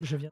Je viens.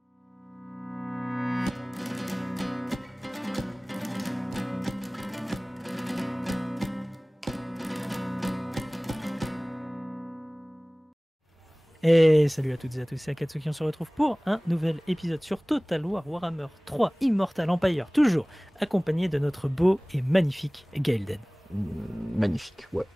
Et salut à toutes et à tous, c'est Akatsuki, on se retrouve pour un nouvel épisode sur Total War Warhammer 3 Immortal Empire, toujours accompagné de notre beau et magnifique Gaelden. Mm, Magnifique, ouais.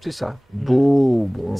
C'est ça. Beau, bon.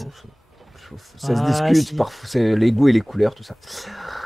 Ça- se Ah, discute, si. parfois, c'est les goûts et les couleurs, tout ça.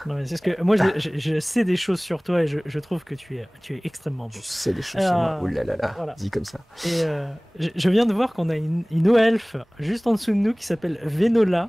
Non, mais c'est ce que moi je, je- je sais des choses sur toi et je, je trouve que tu es, tu es extrêmement beau. Tu sais des choses sur moi. Ah, Oh là là là, voilà. dit comme ça. Et euh, je, je viens de voir qu'on a une, une elfe juste en dessous de nous qui s'appelle Venola.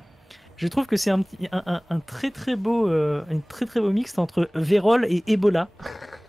Je trouve que c'est un, un, un- un très très beau, euh, un très très beau mixte entre Vérole et Ebola.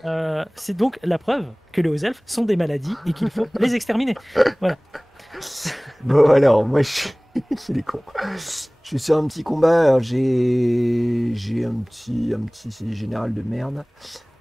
Euh, c'est donc la preuve que les hauts elfes sont des maladies et qu'il faut les exterminer. Bon, alors, moi, je suis. Con. Je suis sur un petit combat. J'ai j'ai un petit, un petit général de merde.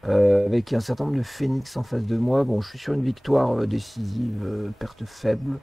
euh, avec un certain nombre de phénix en face de moi. Bon, je suis sur une victoire euh, décisive, euh, perte faible.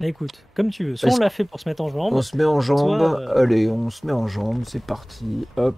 Mais écoute, comme tu veux. Soit Parce- on l'a fait pour se mettre en jambe. On se met en jambe. Allez, on se met en jambe. C'est parti. Hop.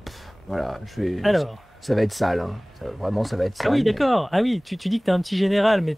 Voilà, je vais. Alors, Ça va être sale. Hein. Ça- vraiment, ça va être sale. ah oui, mais- d'accord. Ah oui, tu, tu dis que t'es un petit général, mais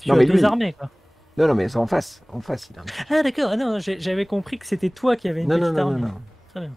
tu Non, as mais deux lui- armées, quoi. Non, non, mais c'est en face. En face, il a un- Ah d'accord. Ah non, j'avais compris que c'était toi qui avais une Non, non, petite non, non, armée. non. Très bien.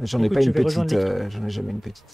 J'en ai pas une petite. euh, J'en ai jamais une petite.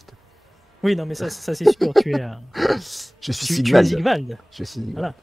Oui, non, mais ça, ça c'est sûr. Tu es, euh, Je suis tu, tu es Sigvald. Je suis Sigvald. Voilà.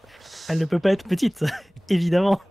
Elle ne peut pas être petite, évidemment.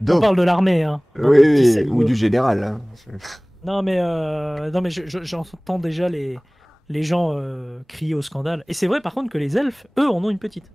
On Donc, parle de l'armée, hein. oui, Non, oui, salaud. ou du général. hein. Non, mais, euh, non, mais je- je- j'entends déjà les, les gens crier au scandale. Et c'est vrai, par contre, que les elfes, eux, en ont une petite,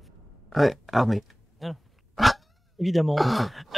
Ouais, armé. évidemment.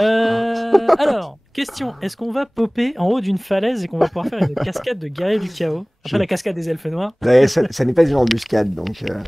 Euh, alors, question est-ce qu'on va popper en haut d'une falaise et qu'on va pouvoir faire une cascade de guerriers du chaos? Après la cascade des elfes noirs Ouais, ça ça n'est pas une embuscade, donc. euh,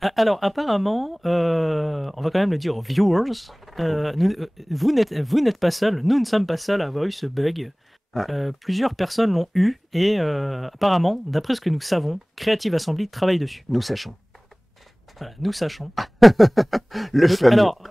Ah, Alors, apparemment, euh, on va quand même le dire aux viewers, euh, nous- euh, vous n'êtes vous n'êtes pas seul, nous ne sommes pas seuls à avoir eu ce bug. Ouais. Euh, plusieurs personnes l'ont eu et euh, apparemment, d'après ce que nous savons, Creative Assembly travaille dessus. nous sachons. Voilà, nous sachons. Le Donc, fameux. alors,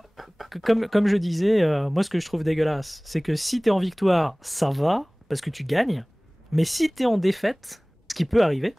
comme, comme je disais, euh, moi ce que je trouve dégueulasse, c'est que si tu es en victoire, ça va, parce que tu gagnes. Mais si tu es en défaite, ce qui peut arriver,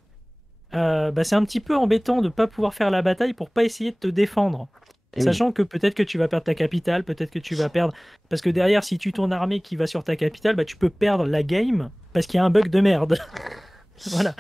euh, bah, c'est un petit peu embêtant de pas pouvoir faire la bataille pour pas essayer de te défendre. Eh oui. Sachant que peut-être que tu vas perdre ta capitale, peut-être que tu vas perdre. Parce que derrière, si tu ton armée qui va sur ta capitale, bah, tu peux perdre la game parce qu'il y a un bug de merde. voilà,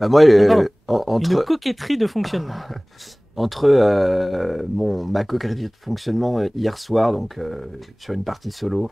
Bah, moi, euh, en- une coquetterie de fonctionnement. entre euh, mon, ma coquetterie de fonctionnement euh, hier soir, donc euh, sur une partie solo,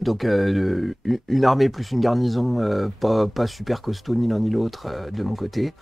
donc euh, une- armée plus une garnison, euh, pas, pas super costaud ni l'un ni l'autre euh, de mon côté.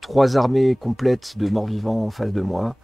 Trois armées complètes de morts-vivants en face de moi.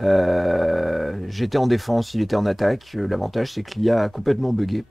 Euh, J'étais en défense, il était en attaque. Euh, L'avantage, c'est que l'IA a complètement bugué.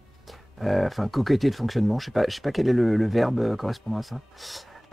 Euh, Enfin, coquetté de fonctionnement. Je sais pas, je sais pas quel est le, le verbe euh, correspondant à ça.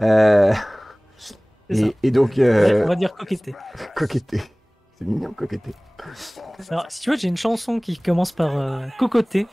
Euh, et, et donc, euh, on va dire coqueter. coquetter. C'est mignon, coquetter. Alors, si tu veux, j'ai une chanson qui commence par euh, cocoter.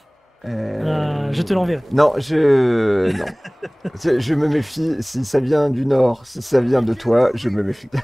Euh, je te l'enverrai. Non, je. Non. je, me méfie. Si ça vient du Nord, si ça vient de toi, je me méfie.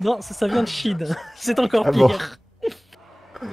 Non, ça, ça vient de Shid. C'est encore Ah pire. bon.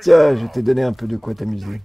Tiens, je t'ai donné un peu de quoi t'amuser.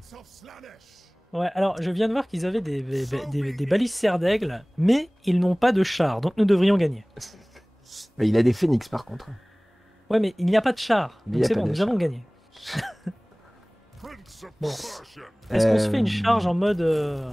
Ouais, alors je viens de voir qu'ils avaient des, des, des- des balises serre d'aigle, mais ils n'ont pas de char, donc nous devrions gagner. Mais il a des phénix par contre. Ouais, mais il n'y a pas de char, donc c'est bon, nous char. avons gagné. Bon. Est-ce qu'on se fait une Euh, charge en mode. euh,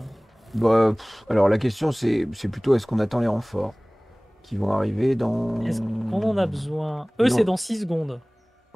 bah, pff, alors la question c'est c'est plutôt est-ce qu'on attend les renforts qui vont arriver dans. Est-ce qu'on en a besoin? Eux, c'est dans 6 secondes.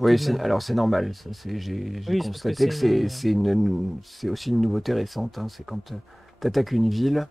Oui, alors c'est normal. J'ai Oui, constaté que c'est une- aussi une nouveauté récente. hein, C'est quand tu attaques une ville,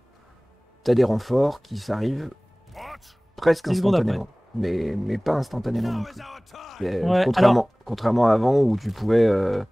tu as des renforts qui s'arrivent presque instantanément. Mais, mais pas instantanément non plus. Et, Ouais, contrairement, contrairement à avant où tu pouvais euh,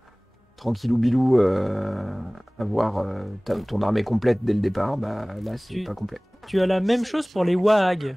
tranquillou bilou euh, avoir euh, ta- ton armée complète dès le départ, bah là c'est Tu- pas complet. Tu as la même chose pour les WAG.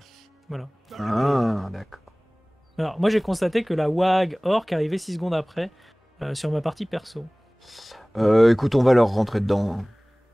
Voilà. Ah, d'accord. Alors, moi, j'ai constaté que la WAG Orc arrivait 6 secondes après euh, sur ma partie perso. Euh, écoute, on va leur rentrer dedans.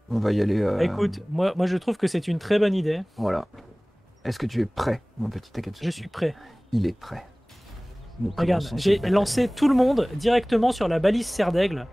On va y aller. euh, Écoute, moi, moi, je trouve que c'est une très bonne idée. Voilà. Est-ce que tu es prêt, mon petit Akatsuki? Je suis prêt. Il est prêt. Nous Regarde, j'ai lancé tout le monde directement sur la balise serre d'aigle.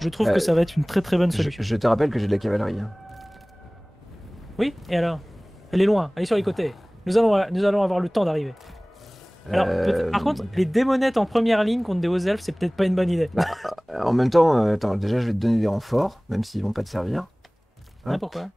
Je trouve que ça va être une très très bonne Je, solution. je te rappelle que j'ai de la cavalerie. hein. Oui, et alors? Elle est loin, elle est sur les côtés. Nous allons, nous allons avoir le temps d'arriver. Alors, Euh, par contre, les démonettes en première ligne contre des hauts elfes, c'est peut-être pas une bonne idée. En même temps, euh, attends, déjà je vais te donner des renforts, même s'ils vont pas te servir. Hein, pourquoi?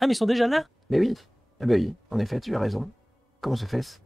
Ah, mais ils sont déjà là? Mais oui, ah bah oui, en effet, tu as raison. Comment se fait-ce?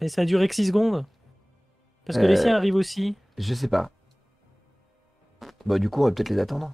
Et ça a duré que 6 secondes? Parce que les Euh, siens arrivent aussi. Je sais pas. Bah du coup, on va peut-être les attendre.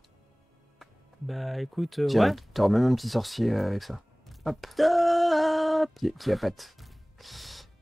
Bah écoute, euh, Tiens, ouais. t'auras même un petit sorcier euh, avec ça. Hop, Top qui, qui a patte.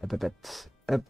Hop, hop, hop.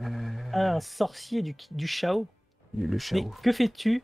Euh, un sorcier du, du Chao. le Mais Chao. que fais-tu?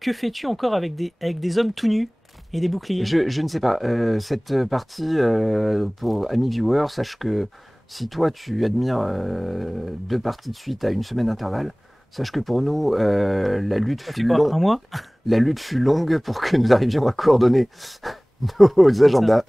Que fais-tu encore avec des, avec des hommes tout nus et des boucliers? Je, je ne sais pas. euh, cette partie, euh, pour amis viewers, sache que si toi tu admires euh, deux parties de suite à une semaine d'intervalle, sache que pour nous, la, lutte fut fait quoi, long- Un mois? la lutte fut longue pour que nous arrivions à coordonner nos agendas.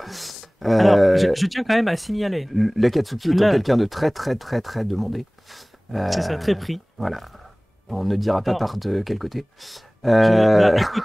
Alors, Euh, je, je tiens quand même à signaler. L'Akatsuki étant quelqu'un de très très très très demandé. C'est ça, Euh, très pris. Voilà. On ne dira pas Alors, par de quel côté. Euh, bah, écoute,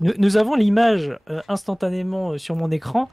nous, nous avons l'image euh, instantanément euh, sur mon écran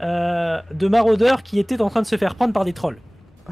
euh, de maraudeurs qui étaient en train de se faire prendre par des trolls.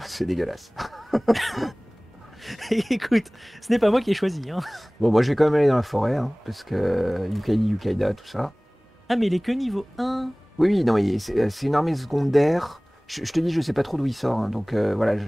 C'est dégueulasse. Écoute, ce n'est pas moi qui ai choisi. hein. Bon, moi je vais quand même aller dans la forêt, hein, parce que Yukaidi, Yukaida, tout ça. Ah, mais il est que niveau 1. Oui, oui, non, mais c'est une armée secondaire. Je, je te dis, je sais pas trop d'où il sort. hein, donc euh, voilà, je,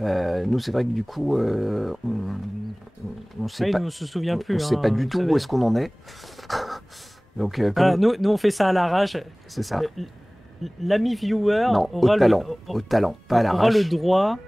euh, nous c'est vrai que du coup, euh, on, on sait pas, on se souvient on, plus. on sait hein, pas du tout savez. où est-ce qu'on en est. donc euh, comme- Voilà, nous, nous, on fait ça à l'arrache. c'est ça. Le- L'ami viewer Non, aura, au le, talent, au- au talent, pas à aura le droit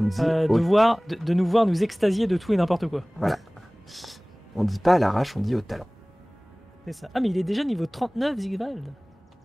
On dit, euh, au- de, voir, de, de nous voir nous extasier de tout et n'importe quoi. on dit pas à l'arrache, on dit au talent. C'est ça. Ah, mais il est déjà niveau 39, Zigvald.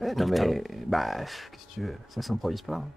Ouais, non mais bah qu'est-ce que tu veux, ça s'improvise pas. hein.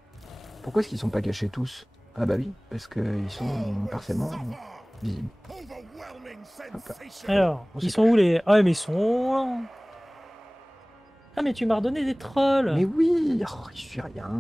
Pourquoi est-ce qu'ils sont pas cachés tous? Ah bah oui, parce qu'ils sont partiellement visibles. Alors, On ils sont où les. Ah, mais ils sont. là. Ah, mais tu m'as redonné des trolls. Mais oui, oh, il suffit rien.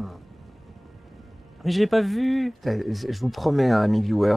Mais je l'ai pas vu. Je vous promets, un ami viewer,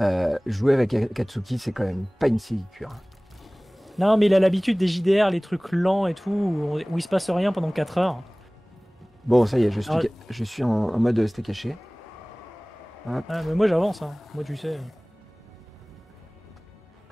euh, jouer avec Akatsuki, c'est quand même pas une silicure. Non, mais il a l'habitude des JDR, les trucs lents et tout, où, où il se passe rien pendant 4 heures. Bon, ça y est, je suis, Alors- je suis en, en mode c'était caché. Ah, mais moi j'avance, hein. moi tu sais.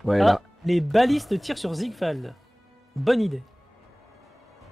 Ouais, Ah. là, Les balistes tirent sur Zigfald. Bonne idée.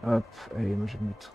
hop, allez, moi je vais mettre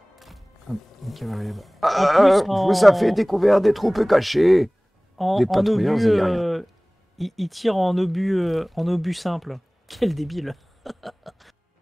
un, une. En Ah, plus, en- Vous avez découvert des troupes cachées En, Des en obus, euh, il, il tire en obus, euh, en obus simple. Quel débile.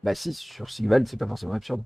Bah si, sur Sigvald, c'est pas forcément absurde.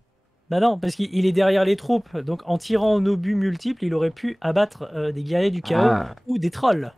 Bah non, parce qu'il il est derrière les troupes. Donc en tirant en obus multiples, il aurait pu abattre euh, des guerriers du chaos Ah, ou des trolls,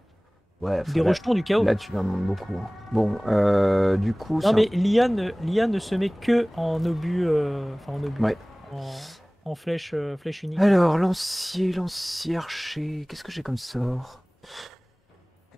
ouais, des là, rejetons du chaos. là, tu m'en demandes beaucoup. hein. Bon, euh, du coup, Non mais l'IA ne, l'IA ne se met que en obus, euh, enfin en obus, Ouais. en, en flèche, flèche unique. Alors, lancier, lancier, archer, qu'est-ce que j'ai comme sort?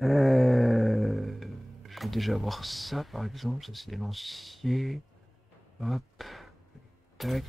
Euh, Déjà avoir ça, par exemple. Ça, c'est des lanciers. Hop. Tac.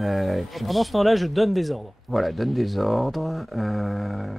Euh, puis Pendant ce temps-là, je donne des ordres. Voilà, donne des ordres. Euh,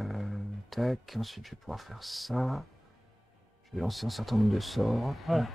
tac. Ensuite, je vais pouvoir faire ça. Je vais lancer un certain nombre de sorts. Voilà.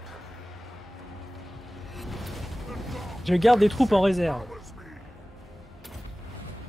Je garde des troupes en réserve.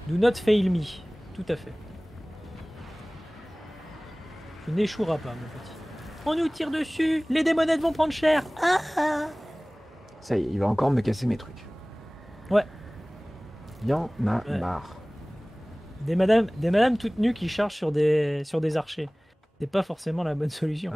Do not fail me. Tout à fait. Tu n'échoueras pas, mon petit. On nous tire dessus Les démonettes vont prendre cher Ah Ça y est, il va encore me casser mes trucs. Ouais. Il y en a Ouais. marre. Des madames, des madames toutes nues qui chargent sur des, sur des archers. C'est pas forcément la bonne solution.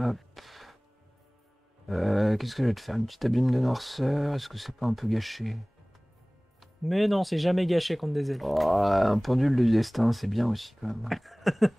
Euh, Qu'est-ce que je vais te faire? Une petite abîme de noirceur? Est-ce que c'est pas un peu gâché? Mais non, c'est jamais gâché contre des elfes. Oh, Un pendule du destin, c'est bien aussi quand même.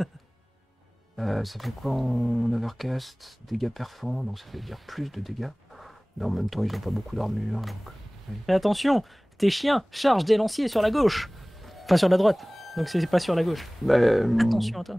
Euh, ça fait quoi en overcast? Dégâts perforants, donc ça veut dire plus de dégâts. Mais en même temps, ils ont pas beaucoup d'armure. Donc... Mais attention, tes chiens chargent des lanciers sur la gauche. Enfin, sur la droite. Donc c'est pas sur la gauche. Bah, euh, Attention à toi.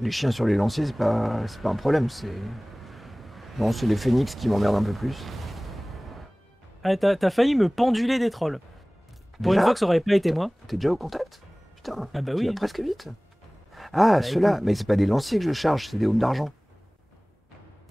Les chiens sur les lanciers, c'est pas, c'est pas un problème. C'est non, c'est les phénix qui m'emmerdent un peu plus. Ah, t'as failli me penduler des trolls. Pour une fois que ça aurait pas été moi. T'es déjà au contact? Putain, Ah bah tu oui. vas presque vite. Ah, Bah, ceux-là, mais c'est pas des lanciers que je charge, c'est des haumes d'argent.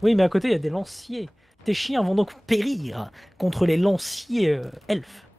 Oui, mais à côté, il y a des lanciers. Tes chiens vont donc périr contre les lanciers euh, elfes.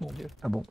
Mon dieu. Ah bon?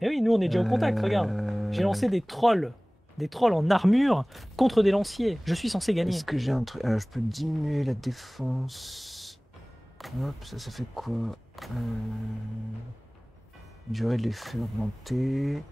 Et oui, nous on est déjà au contact, regarde. Euh, J'ai lancé des trolls. Des trolls en armure contre des lanciers. Je suis censé gagner. Est-ce que j'ai un truc? Alors, je peux diminuer la défense. Hop, ça, ça fait quoi? Euh... Durée de l'effet augmentée.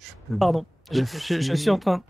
Je peux... Pardon. Je, suis en train,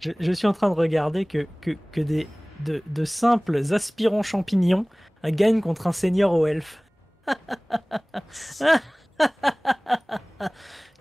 je, je suis en train de regarder que, que, que des de, de simples aspirants champignons euh, gagnent contre un seigneur au elfe.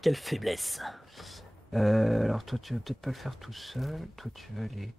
Quelle faiblesse. Euh, alors, toi, tu vas peut-être pas le faire tout seul. Toi, tu vas aller.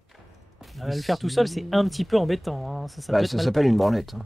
Euh, le faire tout seul, c'est un petit peu embêtant. hein. Ça, Bah, mal- s'appelle une branlette. hein.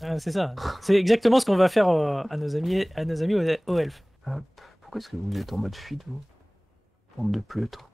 Ah, c'est ça. C'est exactement ce qu'on va faire euh, à nos amis, à nos amis au, au elfe. Pourquoi est-ce que vous êtes en mode fuite, vous? Bande de pleutres.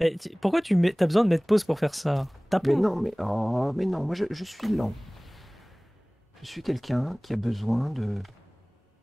Eh, tu- pourquoi tu as besoin de mettre pause pour faire ça? Mais non, mais, oh, mais non, moi je, je suis lent. Je suis quelqu'un qui a besoin de,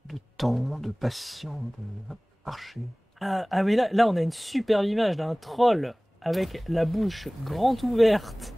de temps, de patience, de hop, marcher. Ah, ah, mais là, là, on a une superbe image d'un troll avec la bouche grande ouverte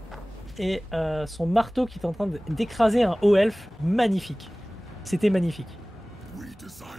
et euh, son marteau qui est en train de- d'écraser un haut elfe. Magnifique. C'était magnifique.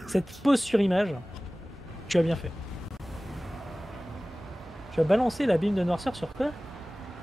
Cette pose sur image, tu as bien fait. Tu as balancé la bime de noirceur sur quoi?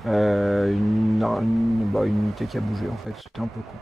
Euh, une, une, bah, une unité qui a bougé en fait, c'était un peu con.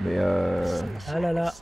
Mais euh, Ah là là.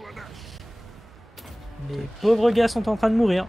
Les pauvres gars sont en train de mourir.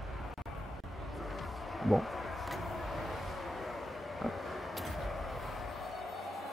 bon,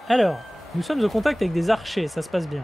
Alors, nous sommes au contact avec des archers, ça se passe bien.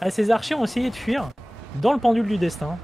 Ah, ces archers ont essayé de fuir dans le pendule du destin.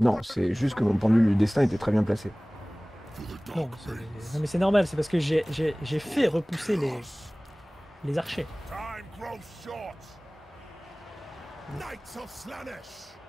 Non, c'est juste que mon pendule du destin était très bien placé. Non, mais c'est normal, c'est parce que j'ai- j'ai j'ai fait repousser les, les archers.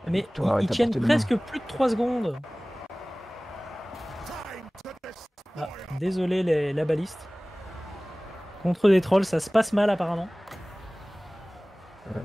Mais Toi, ils, tiennent presque plus de 3 secondes. Ah, désolé les- la baliste. Contre des trolls, ça se passe mal apparemment. Euh,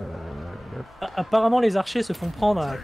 Ah, apparemment les archers se font prendre à-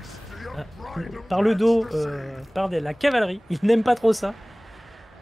par le dos euh, par la cavalerie. Ils n'aiment pas trop ça.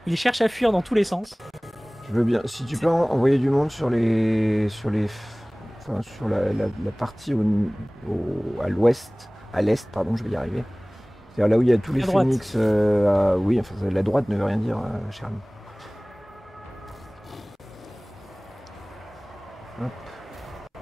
Ils cherchent à fuir dans tous les sens. je veux bien. Si tu peux en- envoyer du monde sur les, sur les, enfin sur la, la- la partie au, au- à l'ouest, à l'est, pardon, je vais y arriver. C'est-à-dire là où il y a tous les phoenix. euh, à- oui, enfin la droite ne veut rien dire, euh, cher ami. Hop.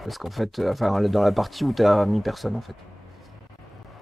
Parce qu'en fait, enfin dans la partie où tu as mis personne en fait.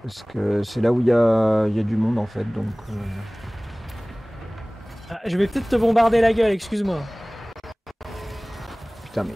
Parce que c'est là où il y a, il y a du monde en fait, donc. euh, Ah, je vais peut-être te bombarder la gueule, excuse-moi. Putain, mais.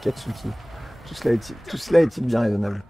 Katsuki. Tout cela est-il tout cela est-il bien raisonnable?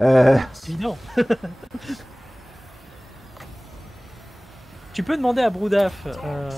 Euh, tu peux demander à Broudaf. euh,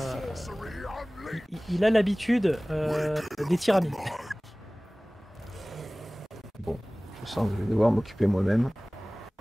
il, il a l'habitude euh, des tiramis. Je sens que je vais devoir m'occuper moi-même.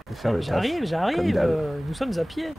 De faire le taf. J'arrive, j'arrive. euh, nous sommes à pied.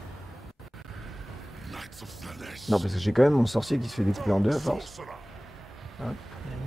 Non, parce que j'ai quand même mon sorcier qui se fait découper en deux à force.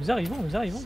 Nous arrivons, nous arrivons.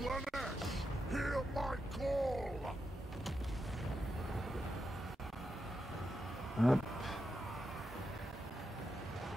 Hop.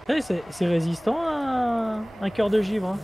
Ouais, C'est c'est résistant à un cœur de givre. hein.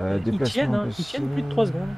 Euh, Ils tiennent, hein, ils tiennent plus de 3 possible. secondes.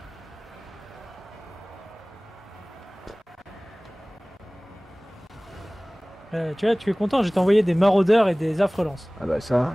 Euh, tu vois, tu es content, je t'ai envoyé des maraudeurs et des affrelances. Ah bah ça.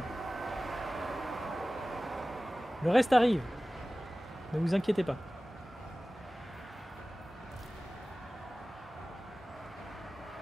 Le reste arrive. Ne vous inquiétez pas.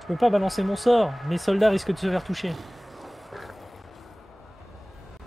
Je peux pas balancer mon sort, mes soldats risquent de se faire toucher.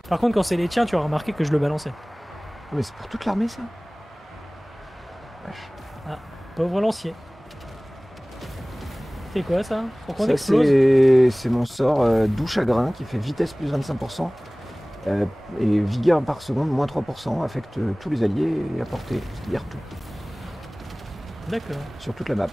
Par contre, quand c'est les tiens, tu as remarqué que je le balançais. Oh, mais c'est pour toute l'armée ça Vache. Pauvre lancier. C'est quoi ça? Pour qu'on Ça, explose? c'est mon sort euh, doux chagrin qui fait vitesse plus 25%. euh, et vigueur par seconde moins 3% affecte euh, tous les alliés et à portée, c'est-à-dire tout, D'accord. sur toute la map.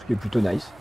Ce qui est plutôt nice.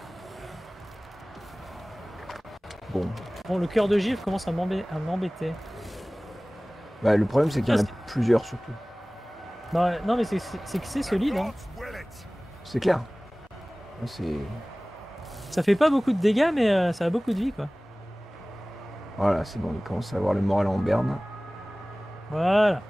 Bon, Bon, le cœur de givre commence à m'embê- à m'embêter. bah, le problème c'est qu'il y en Ah, a plusieurs surtout. Non, mais c'est c'est- c'est que c'est solide. Hein. C'est clair. C'est Ça fait pas beaucoup de dégâts, mais euh, ça a beaucoup de vie, quoi. Voilà, c'est bon, il commence à avoir le moral en berne. Voilà,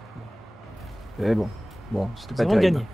Mais bon, bon, c'était pas c'est bon terrible. gagné.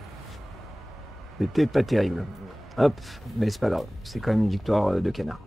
C'était pas terrible. Hop, mais c'est pas grave. C'est quand même une victoire euh, de canard.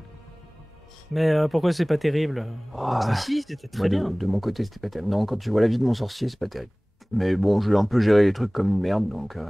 Mais euh, pourquoi c'est pas terrible? Ah, Si, c'était très moi, bien. de mon côté, c'était pas terrible. Non, quand tu vois la vie de mon sorcier, c'est pas terrible. Mais bon, j'ai un peu géré les trucs comme une merde, donc. euh,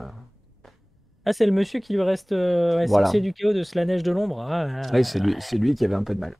Ah, c'est le monsieur qui lui reste euh, ouais, Voilà. sorcier du chaos de la neige de l'ombre. Ah, ah, Ouais, c'est lui, c'est lui qui avait un peu de mal.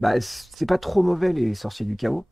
Bah, c'est pas trop mauvais les sorciers du chaos,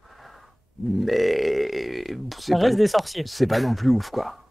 mais c'est ça pas, reste des sorciers. c'est pas non plus ouf quoi.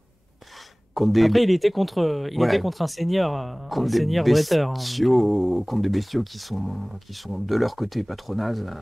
Contre des, Après, il était contre, il Ouais. était contre un seigneur, euh, un contre des seigneur bretteur. hein. bestiaux, contre des bestiaux qui sont, qui sont de leur côté nazes. euh.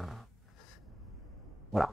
Voilà.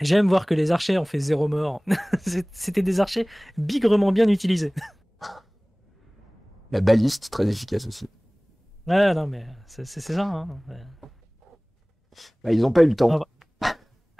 J'aime voir que les archers ont fait zéro mort. C'était des archers bigrement bien utilisés. La baliste, très efficace aussi. Ah non, mais c'est ça. hein. Bah, ils ont pas eu le temps.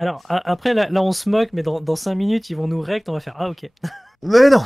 Alors, après, là, là, on se moque, mais dans, dans 5 minutes, ils vont nous rect, on va faire Ah, ok. Mais non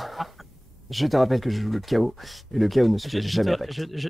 Je te rappelle que je joue le chaos, et le chaos ne se fait je jamais te, je- je-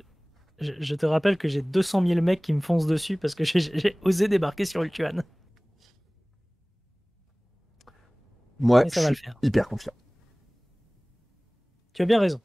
je- je te rappelle que j'ai 200 000 mecs qui me foncent dessus parce que j'ai- osé débarquer sur Ultuan. Moi, Mais ça je va le suis faire. hyper confiant. Tu as bien raison.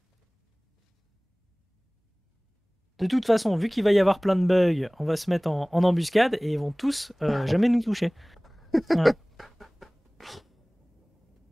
De toute façon, vu qu'il va y avoir plein de bugs, on va se mettre en, en embuscade et ils vont tous euh, jamais nous toucher.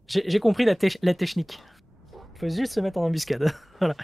J'ai compris la, te- la technique. Il faut juste se mettre en embuscade. voilà.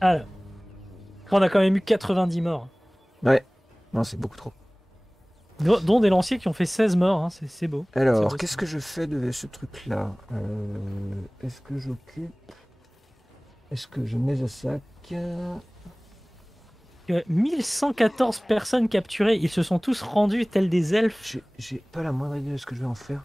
Alors. On a quand même eu 90 morts. Non, c'est beaucoup trop. Dont des lanciers qui ont fait 16 morts, hein, c'est beau. Alors, qu'est-ce que je fais de ce truc-là Euh, Est-ce que j'occupe Est-ce que je mets à sac Euh, 1114 personnes capturées, ils se sont tous rendus tels des elfes. J'ai- J'ai pas la moindre idée de ce que je vais en faire.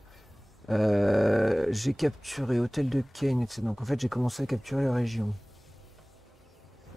Euh, j'ai capturé Hôtel de Kane, etc. Donc en fait, j'ai commencé à capturer la région.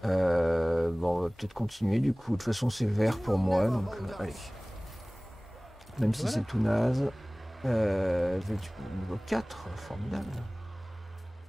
Euh, bon, on va peut-être continuer du coup. De toute façon, c'est vert pour moi, donc euh, allez. Même si Voilà. c'est tout naze. Euh, je vais du- niveau 4, formidable.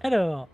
Alors,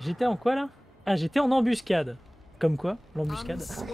j'étais en quoi là? Ah, j'étais en embuscade. Comme quoi, l'embuscade. C'est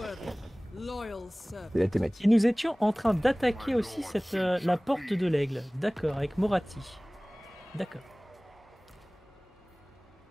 la thématique. Et nous étions en train d'attaquer aussi cette, euh, la porte de l'aigle. D'accord, avec Morati. D'accord.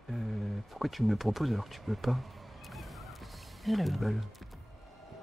Euh, pourquoi tu me le proposes alors que tu peux pas? Alors. cette balle?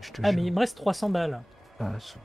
Je te Ah, jure. mais il me reste 300 balles. Ah, saute.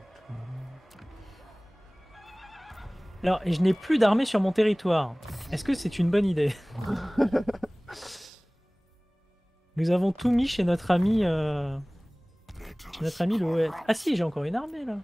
Alors, et je n'ai plus d'armée sur mon territoire. Est-ce que c'est une bonne idée? Nous avons tout mis chez notre ami. euh, Chez notre ami l'OL. Ah si, j'ai encore une armée là.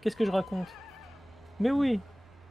Qu'est-ce que je raconte? Mais oui.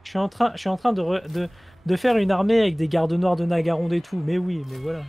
Je suis en train, je suis en train de, re- de, de faire une armée avec des gardes noirs de Nagaronde et tout. Mais oui, mais voilà.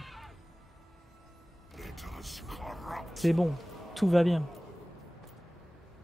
C'est bon. Tout va bien.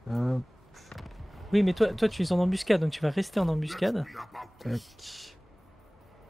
Hop, Oui, mais toi, toi, tu es en embuscade, donc tu vas rester en embuscade.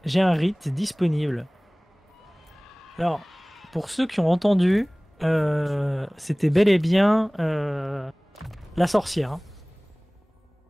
J'ai un rite disponible. Alors, pour ceux qui ont entendu, euh, c'était bel et bien euh, la sorcière. hein.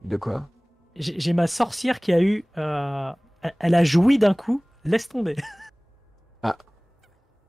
De quoi? J'ai ma sorcière qui a eu. euh, elle- a joui d'un coup, laisse tomber. Ah.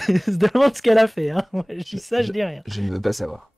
je se demande ce qu'elle a fait. Hein. Je dis ça, je dis rien. Je ne veux pas savoir.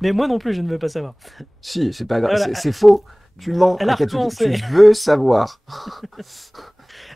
Mais moi non plus, je ne veux pas savoir. Si, c'est pas grave, Voilà. c'est- faux. Tu mens, Akatsuki. recommencé. Tu veux savoir.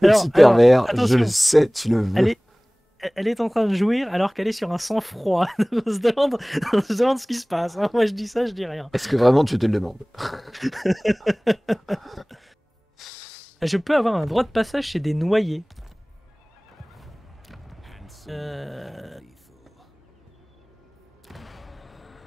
Alors, Petit alors, pervers, je le sais, tu le veux. Elle est, elle est en train de jouir alors qu'elle est sur un sang-froid. on, se demande, on se demande ce qui se passe. hein. Moi je dis ça, je dis rien. Est-ce que vraiment tu te le demandes? Je peux avoir un droit de passage chez des noyés. Euh,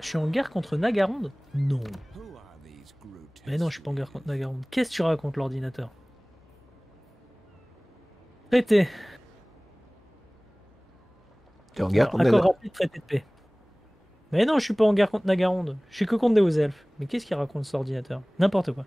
Je suis en guerre contre Nagaronde Non. Mais non, je suis pas en guerre contre Nagaronde. Qu'est-ce que tu racontes, l'ordinateur? Traité. Tu es en guerre Alors, contre accord rapide, traité de paix. Mais non, je suis pas en guerre contre Nagaronde. Je suis que contre des hauts elfes. Mais qu'est-ce qu'il raconte cet ordinateur? N'importe quoi.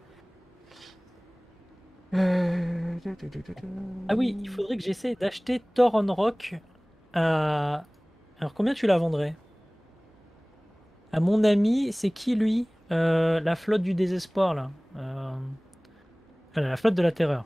Ah oui, il faudrait que j'essaie d'acheter Thoron Rock à. Alors combien tu la vendrais? À mon ami, c'est qui lui Euh, la flotte du désespoir, là. Euh, enfin, la flotte de la terreur.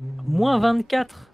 Moins 24.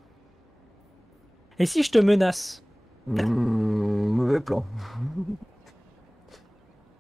Et si je te menace? Hmm, mauvais plan.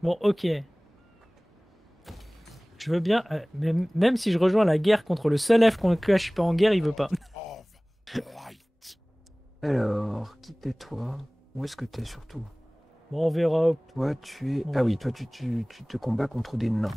Bon, ok. Je veux bien, euh, même, même si je rejoins la guerre contre le seul elfe qu'on que je suis pas en guerre, il veut pas. Alors, qui t'es toi? Où est-ce que t'es surtout? Bon, on verra. Toi, tu es. Ouais. Ah oui, toi, tu, tu, tu te combats contre des nains.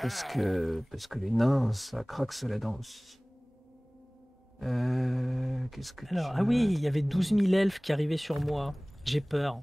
Parce que, parce que les nains, ça craque la dent aussi. Euh, Qu'est-ce que Alors, ah oui, il y avait 12 000 elfes qui arrivaient sur moi. J'ai peur.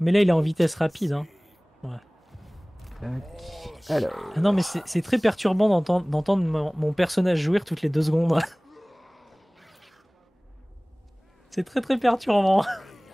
Mais là, il est en vitesse rapide. Hein. Tac. Alors, Ah non, mais c'est très perturbant d'entendre mon, mon personnage jouir toutes les deux secondes. c'est très très perturbant.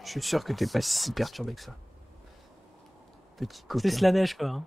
je suis sûr que t'es pas si perturbé que ça. Petit coquin. C'est Slanesh, quoi. hein.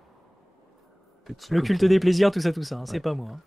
petit Le coquin. culte des plaisirs, tout ça, tout ça. hein, C'est pas moi.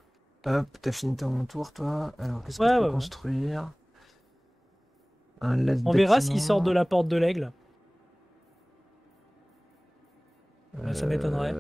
hein. Hop, t'as fini ton tour, toi. Alors, qu'est-ce Ouais, ouais, construire? Un On verra s'il sort de la porte de l'aigle. Ça m'étonnerait.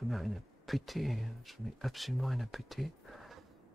J'en ai rien à péter. J'en ai absolument rien à péter.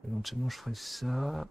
Éventuellement, je ferai ça.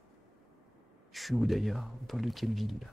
Je suis où d'ailleurs? On parle de quelle ville?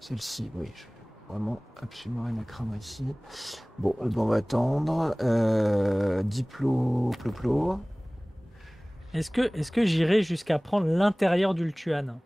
Celle-ci, oui. Vraiment absolument rien à craindre ici. Bon, eh ben, on va attendre. Euh, diplo, ploplo. Est-ce que, est que j'irai jusqu'à prendre l'intérieur d'Ultuan?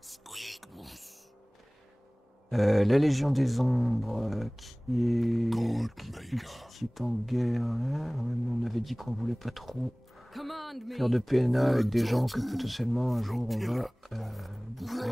Squigmus. Euh, la Légion des Ombres euh, qui est, qui, est en guerre. hein. On avait dit qu'on voulait pas trop faire de PNA avec des gens que potentiellement un jour on va euh, bouffer.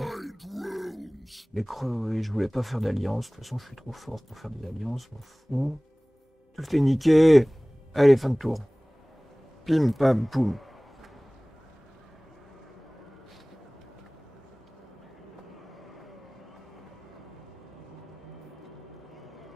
Les creux, je voulais pas faire d'alliance. De toute façon, je suis trop fort pour faire des alliances. je M'en fous. Tous les niquer. Allez, fin de tour. Pim, pam, poum.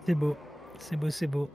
C'est beau. C'est beau, c'est beau.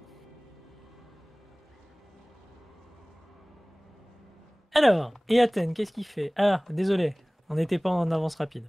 Alors, et Athènes, qu'est-ce qu'il fait? Ah, désolé. On n'était pas en avance rapide.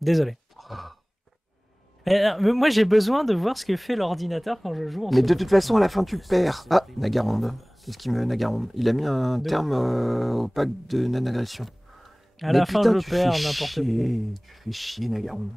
Désolé. Mais, mais moi, j'ai besoin de voir ce que fait l'ordinateur quand je joue en Mais de toute façon, à la fin, tu perds. Ah, Nagaronde. Qu'est-ce qui me Nagaronde Il a mis un De- terme euh, au pacte de non-agression. À Mais la fin, je tu perds n'importe quoi. Tu fais chier, Nagaronde.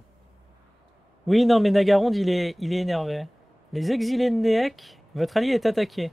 Oui, non, mais Nagaronde, il est, il est énervé. Les exilés de Néek, votre allié est attaqué.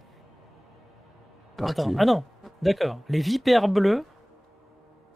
Par Attends, qui ah non, d'accord. Les vipères bleues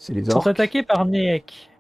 les sont attaqués par Néek.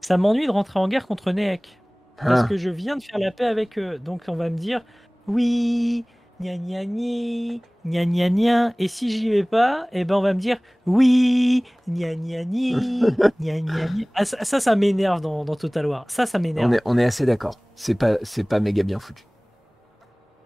Ça m'ennuie de rentrer en guerre contre Néek. Parce Ah, que je viens de faire la paix avec eux. Donc on va me dire, oui, gna gna gna, gna gna gna. Et si j'y vais pas, eh ben on va me dire, oui, gna gna gna, gna. Ah, ça, ça, ça m'énerve dans, dans Total War. Ça, ça m'énerve. on, est, on est assez d'accord. C'est pas, c'est pas méga bien foutu.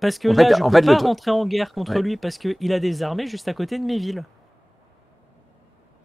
Parce que En là, fait- je en peux fait, pas rentrer en guerre contre Ouais. lui parce qu'il a des armées juste à côté de mes villes.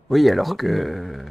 Oui, alors Donc, que.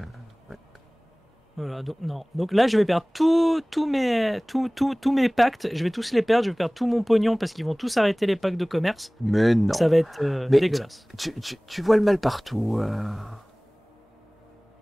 Voilà, donc non. Donc là, je vais perdre tous tous mes, tous tous- tous mes pactes. Je vais tous les perdre. Je vais perdre tout mon pognon parce qu'ils vont tous arrêter les pactes de commerce. Mais non. Ça va être euh, Mais- dégueulasse. Tu, tu- tu vois le mal partout. euh.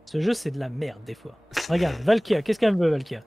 Ce jeu, c'est de la merde des fois. Regarde, Valkia, qu'est-ce qu'elle veut, Valkia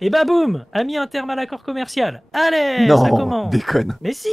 Et bah boum A mis un terme à l'accord commercial. Allez, ça non, commence. déconne. Mais si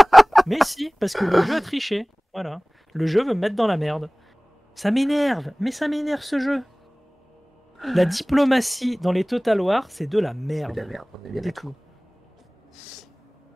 Mais si, parce que le jeu a triché. Voilà. Le jeu veut me mettre dans la merde. Ça m'énerve, mais ça m'énerve ce jeu. La diplomatie dans les Total War, c'est de la C'est de merde. la merde, on est bien C'est d'accord. tout.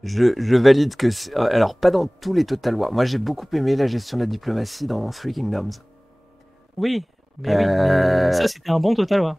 Je, je valide que. c'est- euh, Alors, pas dans tous les Total War. Moi, j'ai beaucoup aimé la gestion de la diplomatie dans Three Kingdoms. Oui, mais oui, mais Euh, ça c'était un bon Total War.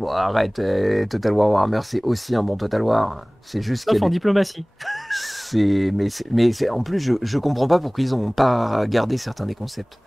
Bon, arrête, euh, Total War Warhammer, c'est aussi un bon Total War. C'est juste Sauf en diplomatie. C'est, mais mais c'est, en plus, je, je comprends pas pourquoi ils ont pas gardé certains des concepts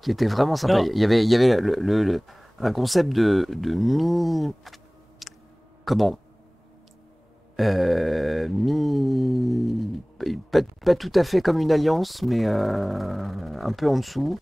qui étaient vraiment sympas. Non. Il y avait, il y avait le, le- le- un concept de, de mi, comment, euh, mi, pas, pas tout à fait comme une alliance, mais euh, un peu en dessous.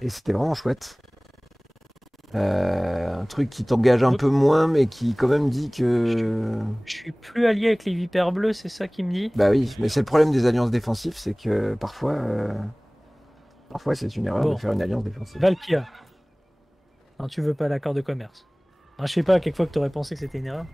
Et c'était vraiment chouette. Euh, un truc qui t'engage un peu moins, mais qui quand même dit que. Je suis plus allié avec les vipères bleues, c'est ça qui me dit Bah oui, mais c'est le problème des alliances défensives, c'est que parfois, euh, parfois c'est une erreur Bon. de faire une alliance défensive. Valkia. Non, tu veux pas l'accord de commerce. Je sais pas, quelquefois que t'aurais pensé que c'était une erreur.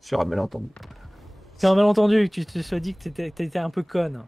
Sur un malentendu. C'est un malentendu, que tu te sois dit que t'étais un peu conne.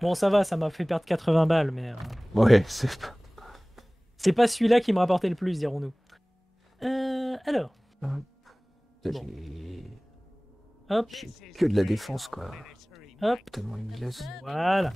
Bon, ça va, ça m'a fait perdre 80 balles, mais... euh, Ouais, c'est pas. C'est pas celui-là qui me rapportait le plus, dirons-nous. Euh, alors, J'ai hop, j'ai que de la défense, quoi. hop, Tellement voilà.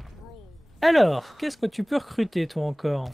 Alors, qu'est-ce que tu peux recruter, toi, encore?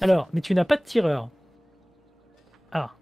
Alors, mais tu n'as pas de tireur. Ah.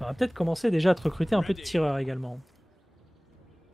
On va peut-être commencer déjà à te recruter un peu de tireur également.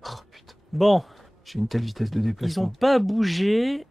Oh putain. Bon, J'ai une telle vitesse de ils déplacement. ont pas bougé.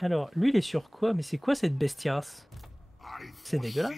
Alors, lui, il est sur quoi? Mais c'est quoi cette bestiasse? C'est dégueulasse.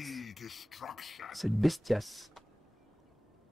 Cette bestiasse.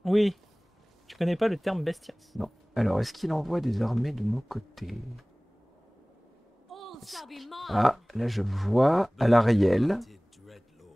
Oui. Tu connais pas le terme bestiasse? Alors, est-ce qu'il envoie des armées de mon côté? Ah, là je vois à l'Ariel.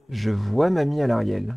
Je vois Mamie à l'Ariel.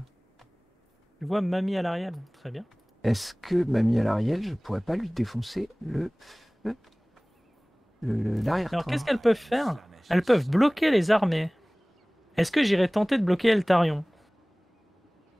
Tu vois Mamie à l'arrière Très bien. Est-ce que Mamie à l'Ariel, je pourrais pas lui défoncer le feu? Le- le- l'arrière Alors, qu'est-ce qu'elles peuvent faire? Elles peuvent bloquer les armées. Est-ce que j'irai tenter de bloquer Eltarion?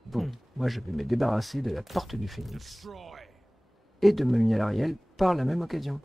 Bon, Hmm. moi je vais me débarrasser de la porte du Phénix et de l'Ariel par la même occasion.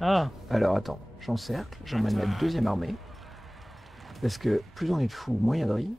Ah, Alors attends, j'encercle, j'emmène la deuxième armée. Parce que plus on est de fous, moins il y a de riz.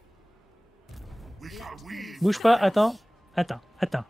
Bouge pas, attends. Attends, attends.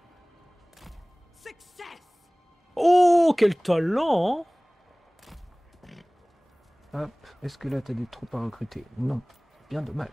Oh, quel talent hein Hop, est-ce que là t'as des troupes à recruter? Non, bien dommage.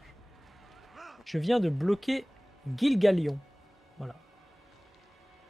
Je viens de bloquer Gilgalion. Voilà.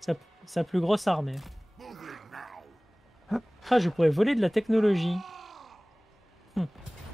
Sa, sa plus grosse armée. Ah, je pourrais voler de la technologie.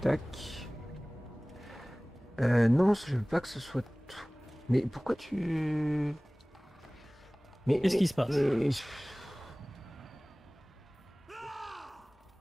Tac. Euh, non, je veux pas que ce soit tout. Mais pourquoi tu... Mais Qu'est-ce qui se passe?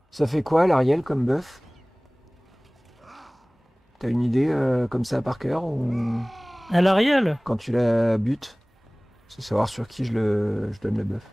Ça fait quoi l'Ariel comme buff? T'as une idée euh, comme ça par cœur ou À l'Ariel? quand tu la butes C'est savoir sur qui je, le... je donne le buff.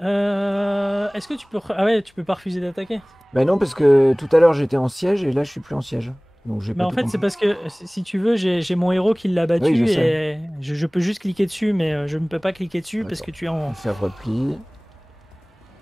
euh, Est-ce que tu peux... Ah ouais, tu peux pas refuser d'attaquer? Bah non, parce que tout à l'heure j'étais en siège et là je suis plus en siège. Donc j'ai pas en fait, c'est parce que si tu veux, j'ai mon héros qui l'a battu Oui, je et je, je peux juste cliquer dessus, mais euh, je ne peux pas cliquer dessus parce que tu es en. Faire repli.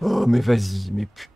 Oh mais vas-y, mais pu-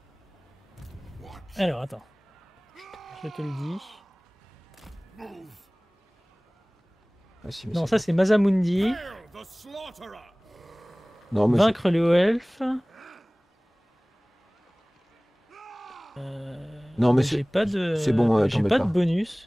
Alors, attends. Je te le dis. Ah, si, mais Non, ça c'est Mazamundi. Non, mais Vaincre les hauts elfes. Euh, Non, mais j'ai c'est- pas de. c'est bon, euh, j'ai pas pas. de bonus.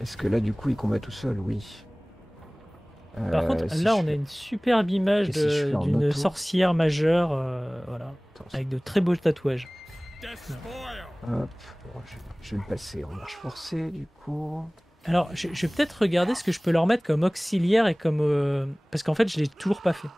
Est-ce que là, du coup, il combat tout seul? Oui. Par Euh, contre, si là, on a une superbe image si d'une sorcière majeure, euh, voilà, Attends, avec de très beaux tatouages. Hop, bon, je, vais le passer en marche forcée, du coup. Alors, je, je vais peut-être regarder ce que je peux leur mettre comme auxiliaire et comme. euh, Parce qu'en fait, je l'ai toujours pas fait.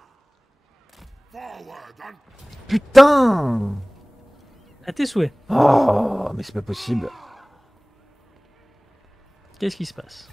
Putain À tes souhaits. Oh, mais c'est pas possible. Qu'est-ce qui se passe?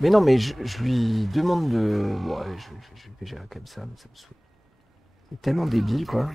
Mais non, mais je, je lui demande de... Ouais, je, je- je vais gérer comme ça, mais ça me saoule. C'est tellement débile, quoi.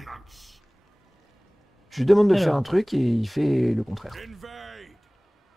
Je lui demande de Alors. faire un truc et il fait le contraire.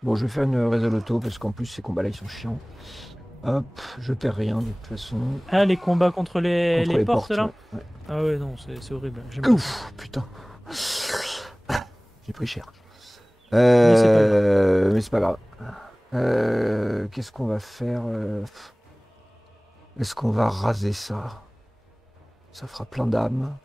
Bon, je vais faire une résol auto parce qu'en plus, ces combats-là, ils sont chiants. Hop, je perds rien, de toute façon. Ah, les combats contre les, Contre les portes, là ouais. Ah ouais, non, c'est horrible. Ouf, putain. J'ai pris cher. Euh, mais c'est pas grave. Euh, Qu'est-ce qu'on va faire euh, Est-ce qu'on va raser ça? Ça fera plein d'âmes.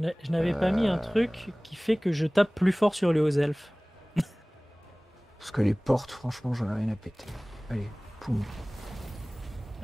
Je n'a- Je n'avais pas mis un Euh. truc qui fait que je tape plus fort sur les hauts elfes. Parce que les portes, franchement, j'en ai rien à péter. Allez, poum.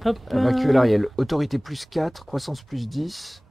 Hop. Vaincu l'Ariel. Autorité plus 4, croissance plus 10.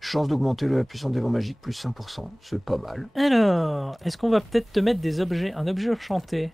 Chance d'augmenter la puissance des vents magiques plus 5%. C'est pas mal. Alors, est-ce qu'on va peut-être te mettre des objets, un objet enchanté?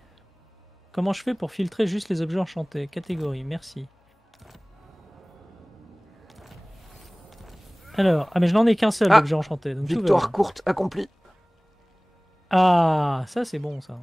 Comment je fais pour filtrer juste les objets enchantés? Catégorie, merci. Alors, ah mais je n'en ai qu'un seul Ah, objet enchanté. Donc Victoire courte accomplie. Ah, ça c'est bon ça.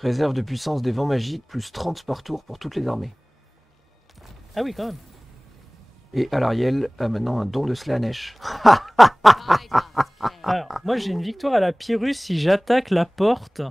Réserve de puissance des vents magiques plus 30 par tour pour toutes les armées. Ah oui quand même. Et Alariel a maintenant un don de Slanesh. Alors, moi j'ai une victoire à la Pyrrhus si j'attaque la porte.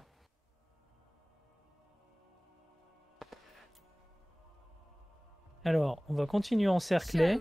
Alors, on va continuer à encercler.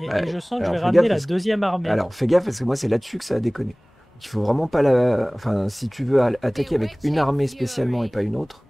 Et, je sens que alors je vais ramener la deuxième armée. Alors fais gaffe parce que moi c'est là-dessus que ça a déconné. Il faut vraiment pas la. Enfin, si tu veux attaquer avec une armée spécialement et pas une autre,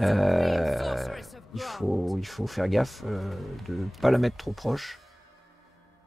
euh, il faut il faut faire gaffe euh, de pas la mettre trop proche.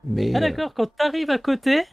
Mais Ah d'accord, quand t'arrives à côté.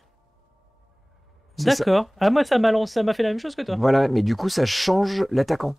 D'accord. Ah moi ça m'a lancé, ça m'a fait la même chose que toi. Voilà, mais du coup ça change l'attaquant.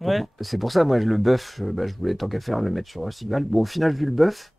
Ouais. C'est pour ça, moi, le buff, euh, bah, je voulais tant qu'à faire le mettre sur Sigval. Bon, au final, vu le buff,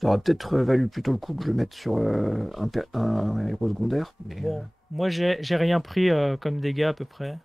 ça aurait peut-être valu plutôt le coup que je le mette sur euh, un, héros secondaire. Mais, Bon, euh, moi j'ai j'ai rien pris euh, comme dégâts à peu près.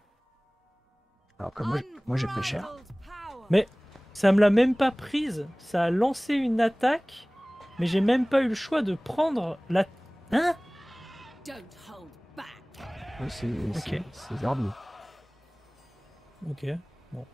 alors que moi, j'ai pris cher. Mais- Ça me l'a même pas prise. Ça a lancé une attaque, mais j'ai même pas eu le choix de prendre la. Hein? Don't hold back. Ouais, c'est c'est- Ok. c'est Zarbi. Ok. Bon.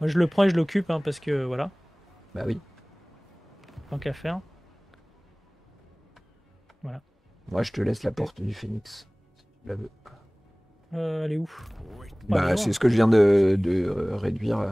Moi je le prends et je l'occupe hein, parce que voilà, Bah oui. Tant qu'à faire. Moi, je te laisse la porte du Phénix. si tu la veux. Euh, elle est où? Bah, non. c'est ce que je viens de, de, euh, réduire. euh.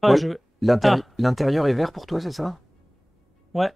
Ah, Ouais. je... L'intéri- Ah. L'intérieur est vert pour toi, c'est ça? Ouais.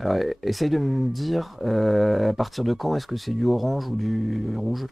Alors, essaye de me dire euh, à partir de quand est-ce que c'est du orange ou du rouge?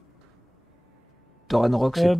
Toran Rock, c'est Euh,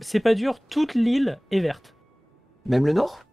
c'est pas dur, toute l'île est verte. même le nord?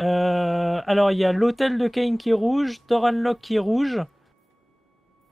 Euh, alors il y a l'hôtel de Kane qui est rouge, Thoranlock qui est rouge,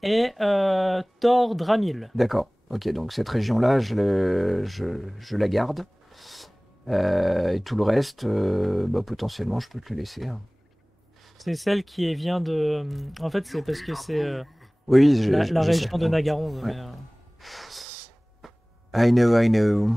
et euh, Thor Dramil. D'accord. Ok, donc cette région-là, je, le- je, je la garde. Euh, et tout le reste, euh, bah, potentiellement, je peux te le laisser. hein. C'est celle qui vient de. En fait, c'est parce que c'est Oui, je, la, région de Nagaron. Ouais. mais. I know, I know.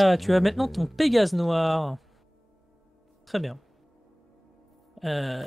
Ah, tu as maintenant ton Pégase noir. Très bien. Euh,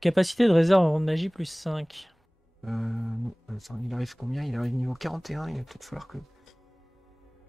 Capacité de réserve en magie plus 5. Euh, non, il arrive combien? Il arrive niveau 41, il va peut-être falloir que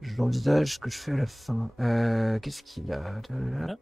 je l'envisage ce que je fais à la fin. Euh, Qu'est-ce qu'il a? Ah.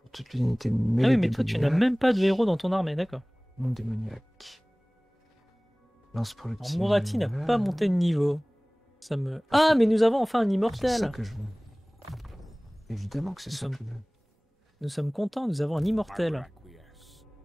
Pour toutes les unités de Ah oui, mais toi, tu n'as même pas de héros dans ton armée, d'accord. non démoniaque. Lance pour le Alors, Morati n'a pas monté de niveau. Ça me. Ah, Ah, mais nous avons enfin un C'est ça immortel. que je veux. Évidemment que c'est ça sommes- que. Nous sommes contents, nous avons un immortel.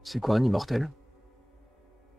C'est quoi un immortel?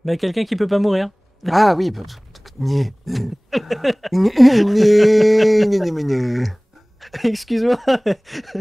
Mais quelqu'un qui peut pas mourir. Ah oui, bah. Excuse-moi,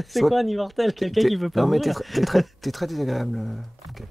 c'est quoi un immortel? Quelqu'un qui peut pas Non, mais mourir t'es tr- t'es très, désagréable, euh, Kat.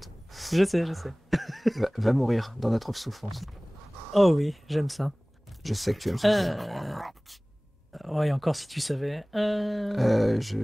Je sais, je sais. Va, va mourir dans notre souffrance. Oh oui, j'aime ça. Je sais que tu aimes ça. Euh... Ouais, encore si tu savais. Euh, Euh, je.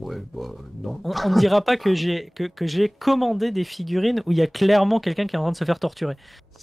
Ouais, bah, non. On, ne dira pas que j'ai que, que j'ai commandé des figurines où il y a clairement quelqu'un qui est en train de se faire torturer.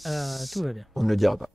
Euh, tout va bien. On ne le dira pas.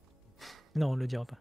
Non, on le dira pas.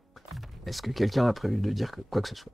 Est-ce que quelqu'un a prévu de dire que quoi que ce soit?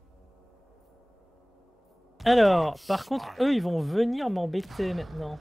Alors, par contre, eux, ils vont venir m'embêter maintenant.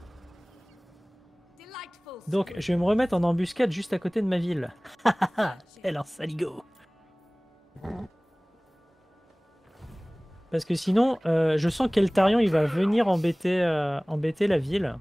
Donc, je vais me remettre en embuscade juste à côté de ma ville. Elle un saligo. Parce que sinon, euh, je sens qu'Eltarion, il va venir embêter, euh, embêter la ville.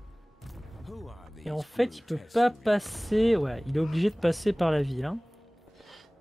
Et en fait, il peut pas passer. Ouais, il est obligé de passer par la ville. hein.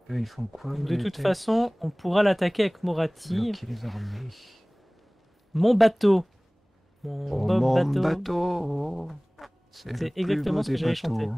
Eux, ils font quoi Donc, de toute façon, on pourra l'attaquer avec Morati. Mon bateau. Mon Oh, mon bateau. bateau. C'est exactement ce que j'allais chanter. bateaux.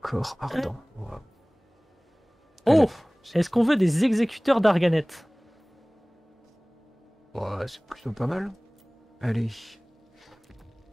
Corps ardent. Wow. Oh Est-ce qu'on veut des exécuteurs d'Arganet? Ouais, c'est plutôt pas mal. Allez.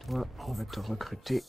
Toi, on va te recruter.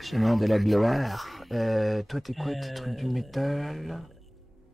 Chemin de la gloire. Euh, toi, t'es quoi T'es truc du Euh, métal?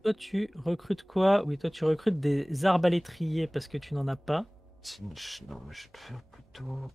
Toi, tu recrutes quoi? Oui, toi, tu recrutes des arbalétriers parce que tu n'en as pas. Non, mais je vais te faire plutôt.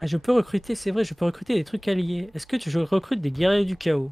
Ah, je peux recruter, c'est vrai, je peux recruter des trucs alliés. Est-ce que tu, je recrute des guerriers du chaos?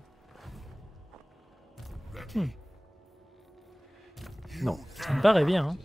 Non, Ça me paraît bien. hein.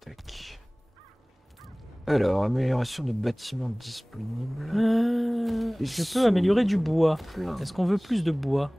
Tac. Alors, amélioration de bâtiments disponibles. Euh, Et je peux améliorer du bois. Est-ce qu'on veut plus de bois?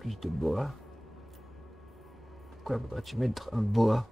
Plus de bois. Pourquoi voudrais-tu mettre un bois?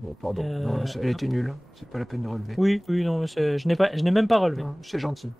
Bon, pardon. Euh, Non, elle était nulle. C'est pas la peine de relever. Oui, oui, non, je n'ai pas, je n'ai même pas relevé. C'est gentil.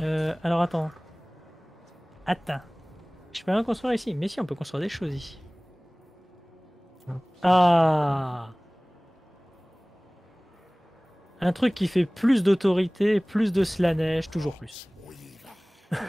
Euh, alors attends. Attends. Je peux rien construire ici. Mais si, on peut construire des choses ici. Ah. Un truc qui fait plus d'autorité, plus de Slanesh, toujours plus. Qu'est-ce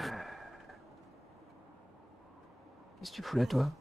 que tu fous là, toi?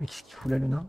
Mais qu'est-ce qu'il fout là, le nain?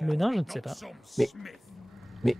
Le nain, je ne sais pas. Mais- smith.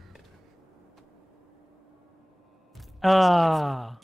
Ah.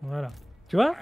Voilà. Tu vois.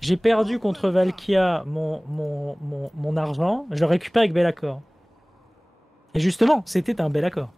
J'ai perdu contre Valkia mon, mon, mon, mon argent, je le récupère avec bel accord. Et justement, c'était un bel accord.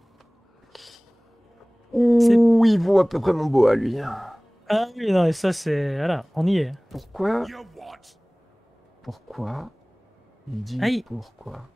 Ouh, il vaut à peu près mon beau à lui. hein. Ah oui, non, et ça c'est... Voilà, on y est. Pourquoi? Pourquoi Il dit Aïe. pourquoi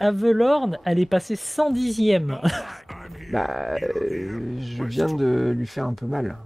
Avelorn, elle est passée 110ème. I'm here. Bah, euh, je viens de lui faire un peu mal.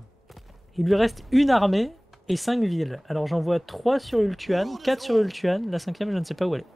Il lui reste une armée et 5 villes. Alors j'en vois 3 sur Ultuan, 4 sur Ultuan, la cinquième je ne sais pas où elle est.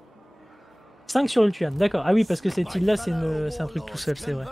5 sur Ultuan, d'accord. Ah oui, parce que cette île-là c'est un truc tout seul, c'est vrai.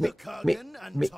Mais- mais- mais-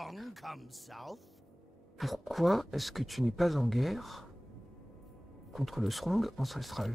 Pourquoi est-ce que tu n'es pas en guerre contre le Srong ancestral?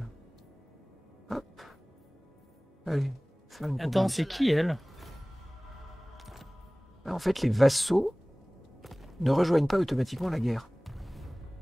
Hop. Allez, faire une Attends, c'est qui elle? En fait, les vassaux ne rejoignent pas automatiquement la guerre.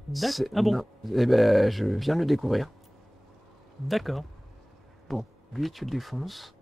D'ac- C'est- Ah bon, non. Eh ben, je viens de le découvrir. d'accord. Bon, lui, tu le défonces.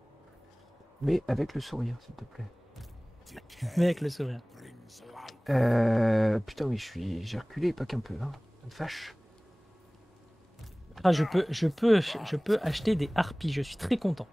Mais avec le sourire, s'il te plaît. Mais avec le sourire. Euh, putain, oui, je suis, j'ai reculé, pas qu'un peu. Hein. Ça me fâche. Ah, je peux, je peux, je peux acheter des harpies, je suis très content.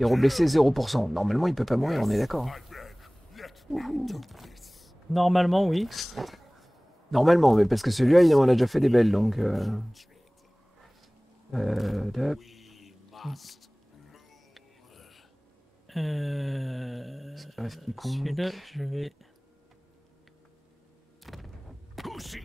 Héros blessé 0%. Normalement, il peut pas mourir, on est d'accord. hein. Normalement, oui. Normalement, mais parce que celui-là, il en a déjà fait des belles, donc. Euh... Euh. Euh... Celui-là, je vais...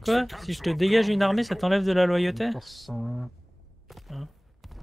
Quoi? Si je te dégage une armée, ça t'enlève de la loyauté? 100%.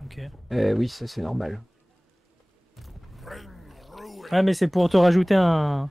Ok. Eh oui, ça c'est normal. Ouais, mais c'est pour te rajouter un...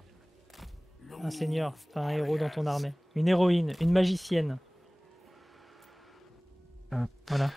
Un seigneur, pas un héros dans ton armée. Une héroïne, une magicienne. Voilà.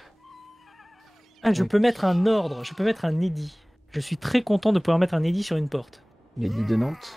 Ah, je Oui. peux mettre un ordre, je peux mettre un édit. Je suis très content de pouvoir mettre un édit sur une porte. Les dits de Nantes.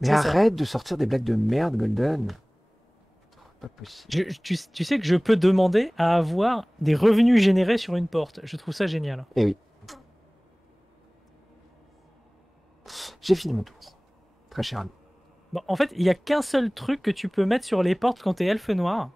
Mais ça. arrête de sortir des blagues de merde, Golden. Pas possible. Je- tu, tu sais que je peux demander à avoir des revenus générés sur une porte. Je trouve ça génial. J'ai fini mon tour. Très cher ami. Bon, en fait, il n'y a qu'un seul truc que tu peux mettre sur les portes quand t'es elfe noir.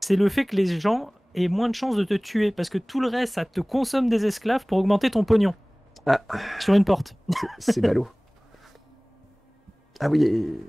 C'est le fait que les gens aient moins de chances de te tuer. Parce que tout le reste, ça te consomme des esclaves pour augmenter ton pognon. Ah. Sur une porte. C'est- ballot. Ah oui, et...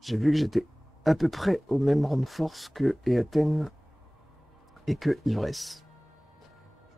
J'ai vu que j'étais à peu près au même rang de force que Eaten et que Ivresse.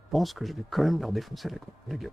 Je pense que je vais quand même leur défoncer la, la gueule.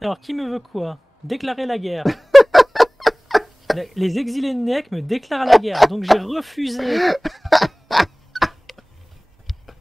Alors, qui me veut quoi? Déclarer la guerre. Les exilés de Neck me déclarent la guerre. Donc j'ai refusé.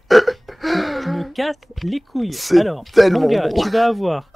Je, me casse les couilles. Alors, mon gars, bon. tu vas avoir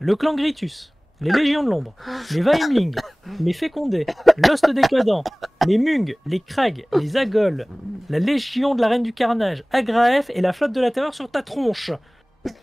le clan Gritus, les légions de l'ombre, les Vaimling, les Fécondés, l'Ost décadent, les Mung, les Krag, les Agols, la légion de la reine du carnage, Agraef et la flotte de la terreur sur ta tronche.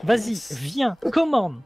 Vas-y, viens, commande.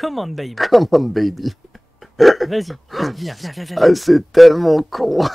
Commande, baby. Come on, baby. Vas-y, viens, viens, viens, viens. Ah, c'est tellement con.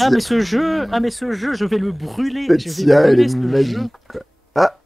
Ah mais ce jeu, ah mais ce jeu, je vais le brûler. cette Je vais elle brûler est ce magique. jeu. quoi. Ah,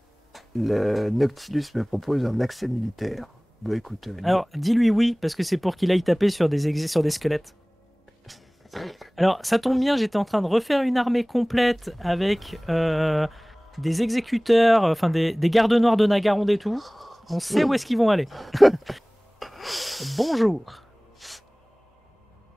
le Noctilus me propose un accès militaire. Bon, écoute, euh, Alors dis-lui oui parce que c'est pour qu'il aille taper sur des ex- sur des squelettes. Alors ça tombe bien, j'étais en train de refaire une armée complète avec euh, des exécuteurs, enfin des, des gardes noirs de Nagaronde et tout. On sait où est-ce qu'ils vont aller. Bonjour.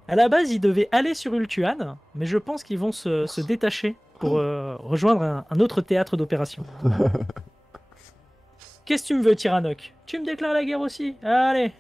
À la base, ils devaient aller sur Ultuan, mais je pense qu'ils vont se, se détacher pour euh, rejoindre un, un autre théâtre d'opération. Qu'est-ce que tu me veux, Tyrannoc? Tu me déclares la guerre aussi? Allez,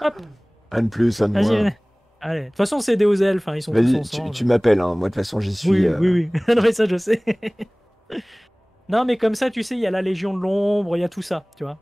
hop, un de plus, un de moins. Allez, de toute façon, c'est des hauts elfes, hein, ils sont Vas-y, tu m'appelles, hein. moi de toute façon j'y suis. Oui, euh, oui, oui. non, mais ça, je sais. non, mais comme ça, tu sais, il y a la Légion de l'ombre, il y a tout ça, tu vois.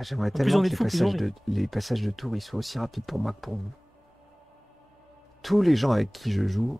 J'aimerais tellement que les passages, de, les passages de tour ils soient aussi rapides pour moi que pour vous. Tous les gens avec qui je joue.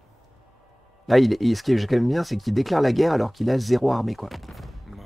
Là, il, et ce qui est quand même bien, c'est qu'il déclare la guerre alors qu'il a zéro armée, quoi.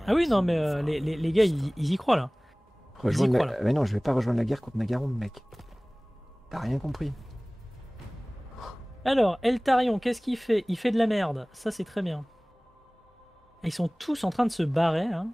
Ah oui, non, mais euh, les, les, les gars, ils, ils y croient, là. Rejoindre croient, la- là. Mais non, je vais pas rejoindre la guerre contre Nagaronde, mec. T'as rien compris. Alors, Eltarion, qu'est-ce qu'il fait? Il fait de la merde. Ça, c'est très bien. Ils sont tous en train de se barrer, hein.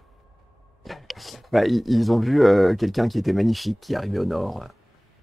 Bah, ils, ils ont vu euh, quelqu'un qui était magnifique qui arrivait au nord.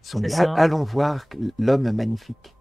Ils sont dit. Ah, allons voir l'homme magnifique.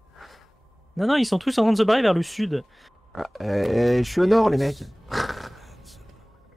Non, non, ils sont tous en train de se barrer vers le sud. Ah, euh, je suis au nord, les mecs.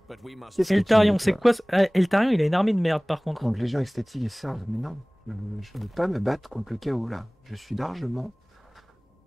Que tu Eltarion, c'est quoi ce- ah, Eltarion, il a une armée de merde, par contre. Contre Légion Extatique et Sardes. Mais non, je ne veux pas me battre contre le chaos, là. Je suis largement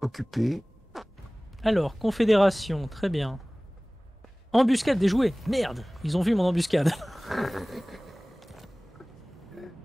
occupé. Alors, Confédération, très bien. Embuscade déjouée. Merde, ils ont vu mon embuscade.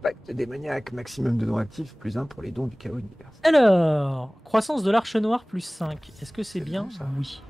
Pacte démoniaque, maximum de dons actifs, plus un pour les dons du chaos universel. Alors, croissance de l'arche noire plus 5. Est-ce que c'est bien bon, ça. Oui.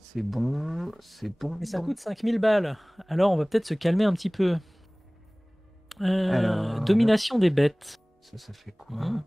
C'est bon, c'est bon. Mais ça bon. coûte 5000 balles. Alors, on va peut-être se calmer un petit peu. Euh, Alors- Domination des bêtes. Ça, ça fait quoi Mmh.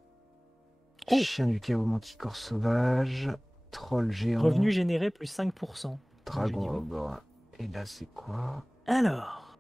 Oh. Chien du chaos manticore sauvage, troll géant, Revenu généré plus 5%. Dragon Génial. ogre. Et là, c'est quoi? Alors,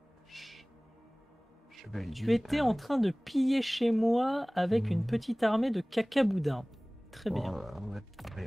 Chevalier. tu étais en train de piller chez moi avec une Mhm. petite armée de cacaboudins. Très bon, bien. euh, on, va...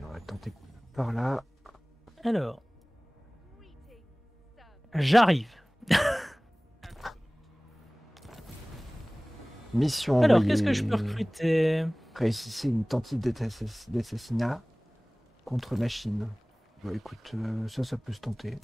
on va tenter par là. Alors, j'arrive. Mission Alors, qu'est-ce que je peux recruter? Réussissez une tentative d'assass- d'assassinat contre machine. Bah écoute, euh, ça, ça peut se tenter.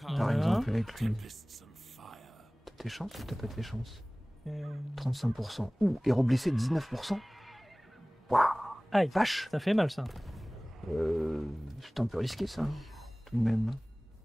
Par. Voilà. exemple, avec lui. T'as tes chances ou t'as pas tes chances Euh, 35%. Ouh, héros blessé, 19%. Waouh Aïe. Vache Ça fait mal, ça. euh, C'est un peu risqué, ça. Tout de même.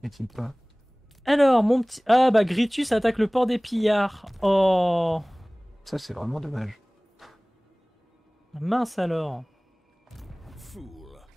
N'est-il pas? Alors, mon petit... Ah, bah, Gritus attaque le port des pillards. Oh, Ça, c'est vraiment dommage. mince alors.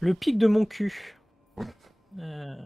Le pic de mon cul. Euh,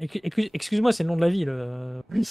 Excuse-moi, c'est le nom de la ville. euh, Oui,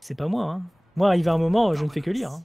c'est pas moi. Hein. Moi, arrivé à un moment, je ne fais que lire. hein.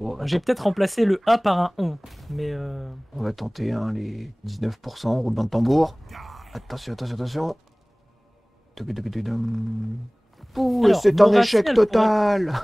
Bon, J'ai peut-être remplacé le A par un on. Mais euh, on va tenter hein, les 19%, roulement de tambour. Attention, attention, attention. C'est un échec pourrait- total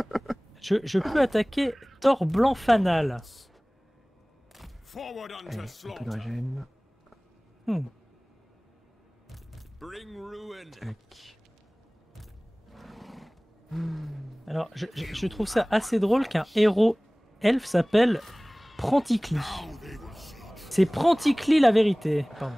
je, je peux attaquer Thor Blanc Fanal. Forward unto slaughter. Hmm. Bring ruin. Tac. Alors, je, je- je trouve ça assez drôle qu'un héros elfe s'appelle see. C'est Pranticli la vérité. Pardon.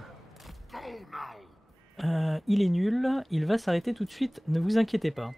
Euh, il est nul, il va s'arrêter tout de suite, ne vous inquiétez pas.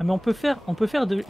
Ah, mais on peut faire, on peut faire de-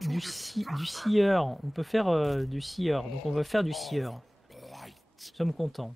du, scieur, on peut faire euh, du scieur, donc on va faire du scieur. Nous sommes contents.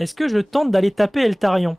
Est-ce que je tente d'aller taper Eltarion?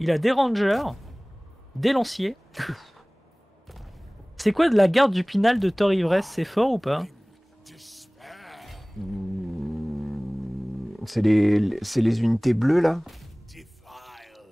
Il a des rangers, des lanciers. C'est quoi de la garde du pinal de Thor Ivresse C'est fort ou pas? C'est les, les unités bleues, là?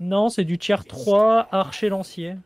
Non, c'est du tier 3, archer lancier.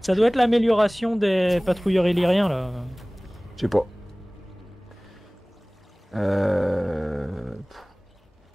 Ça doit être l'amélioration des patrouilleurs illyriens là. Je sais pas. Euh...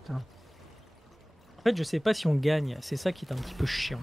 En fait, je sais pas si on gagne, c'est ça qui est un petit peu chiant.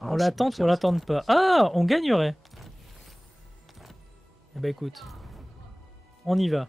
ah, On l'attend ou on l'attend pas? Ah, on gagnerait. Eh ben écoute, on y va.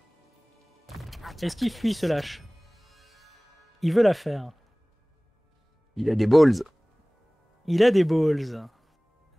Est-ce qu'il fuit ce lâche? Il veut la faire. Il a des balls. Il a des balls.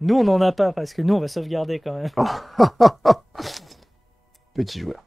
Nous, on n'en a pas parce que nous, on va sauvegarder quand même. Petit joueur.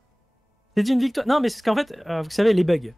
C'est une victoire. Non, mais c'est qu'en fait, euh, vous savez, les bugs.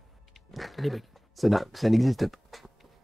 Les bugs. Ça, n'existe pas.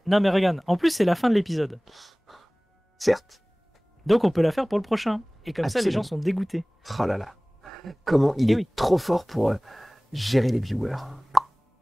Non, mais regarde, en plus, c'est la fin de l'épisode. Certes. Donc, on peut la faire pour le prochain. Et comme ça, les gens sont dégoûtés. Oh là là. Comment il Eh est oui. trop fort pour euh, gérer les viewers.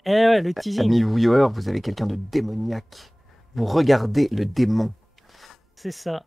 Eh ouais, le teasing, Amis viewers, vous avez quelqu'un de démoniaque. Vous regardez le démon. c'est ça.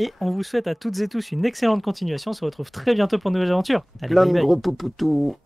Et on vous souhaite à toutes et tous une excellente continuation. On se retrouve très bientôt pour une nouvelle aventure. Allez, Plein bye de bye. gros.